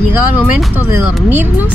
llegado el momento de dormirnos.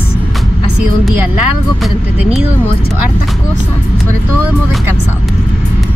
Ha sido un día largo pero entretenido, hemos hecho hartas cosas, sobre todo hemos descansado.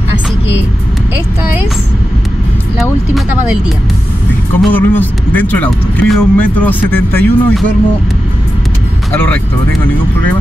Así que esta es la última etapa del día. ¿Cómo dormimos dentro del auto? He mido un metro setenta y uno y duermo a lo recto, no tengo ningún problema.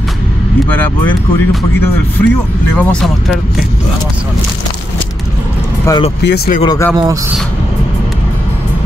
Y para poder cubrir un poquito del frío, le vamos a mostrar esto. Vamos a. Para los pies le colocamos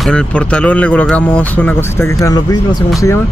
en el portalón le colocamos una cosita que en los vidrios, no sé cómo se llama.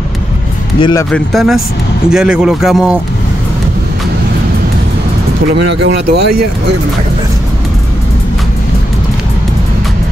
Y en las ventanas ya le colocamos por lo menos acá una toalla.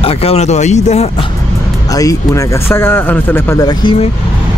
Acá una toallita, ahí una casaca, a nuestra espalda de la Jime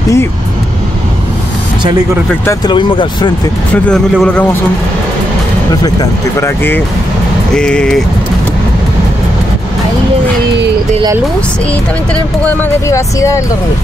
y chaleco reflectante, lo mismo que al frente. Al frente también le colocamos un reflectante para que eh, la luz y también tener un poco de más de privacidad al dormir.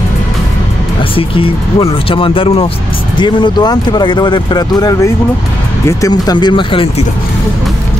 Así que bueno, nos echamos a andar unos 10 minutos antes para que tome temperatura el vehículo y estemos también más calentitos.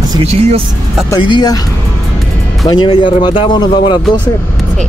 Así que chiquillos, hasta hoy día. Mañana ya rematamos, nos vamos a las 12 Sí.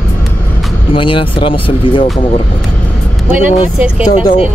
y mañana cerramos el video como corresponde. Buenas noches, que descansen.